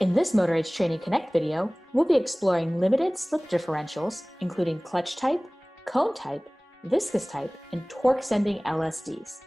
In this Motor Age Training Connect video, we'll be exploring limited slip differentials, including clutch type, cone type, viscous type, and torque sending LSDs.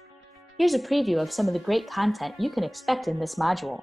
Here's a preview of some of the great content you can expect in this module.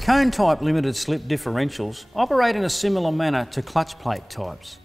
Cone type limited slip differentials operate in a similar manner to clutch plate types.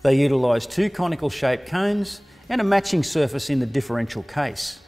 They utilise two conical shaped cones and a matching surface in the differential case.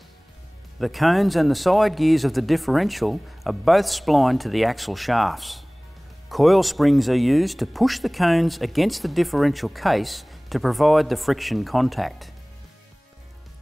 The cones and the side gears of the differential are both splined to the axle shafts. Coil springs are used to push the cones against the differential case to provide the friction contact.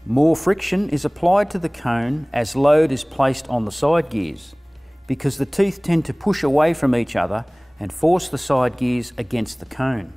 More friction is applied to the cone as load is placed on the side gears because the teeth tend to push away from each other and force the side gears against the cone.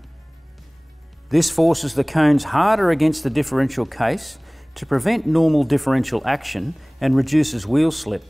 This forces the cones harder against the differential case to prevent normal differential action and reduces wheel slip.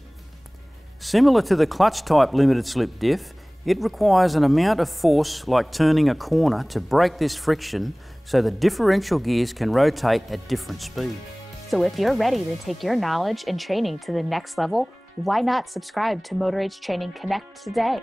Similar to the clutch type limited slip diff, it requires an amount of force like turning a corner to break this friction so the differential gears can rotate at different speed. So if you're ready to take your knowledge and training to the next level, why not subscribe to Motor Age Training Connect today?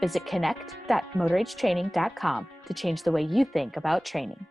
Visit connect.motoragetraining.com to change the way you think about training.